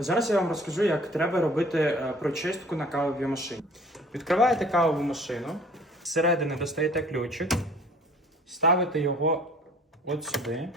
Зараз я вам розкажу, як треба робити е, прочистку на кавовій машині. Відкриваєте кавову машину, зсередини достаєте ключик, ставите його от сюди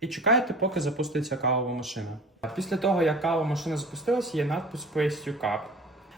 і чекаєте, поки запуститься кавова машина. Після того, як кавова машина запустилась, є надпис Paste Cup.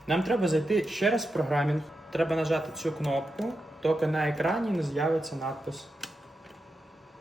Нам треба зайти ще раз в програмінг. Треба нажати цю кнопку, доки на екрані не з'явиться надпис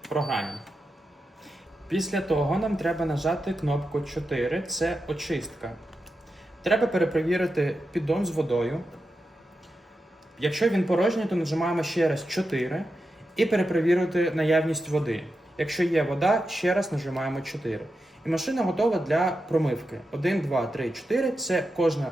програмінг. Після того нам треба нажати кнопку 4, це очистка. Треба перепровірити піддон з водою. Якщо він порожній, то нажимаємо ще раз 4 і перепровірити наявність води. Якщо є вода, ще раз нажимаємо 4. І машина готова для промивки. 1, 2, 3, 4 це кожна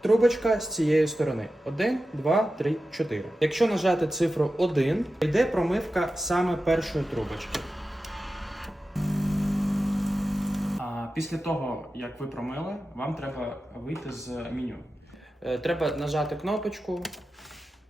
трубочка з цієї сторони. 1, 2, 3, 4. Якщо нажати цифру 1, йде промивка саме першої трубочки. Після того, як ви промили, вам треба вийти з меню. Е, Треба нажати кнопочку,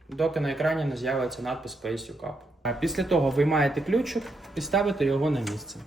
доки на екрані не з'явиться надпис Paste You Cup. Після того виймаєте ключик і ставите його на місце.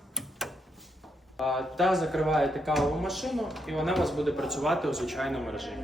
Та закриваєте кавову машину, і вона у вас буде працювати у звичайному режимі.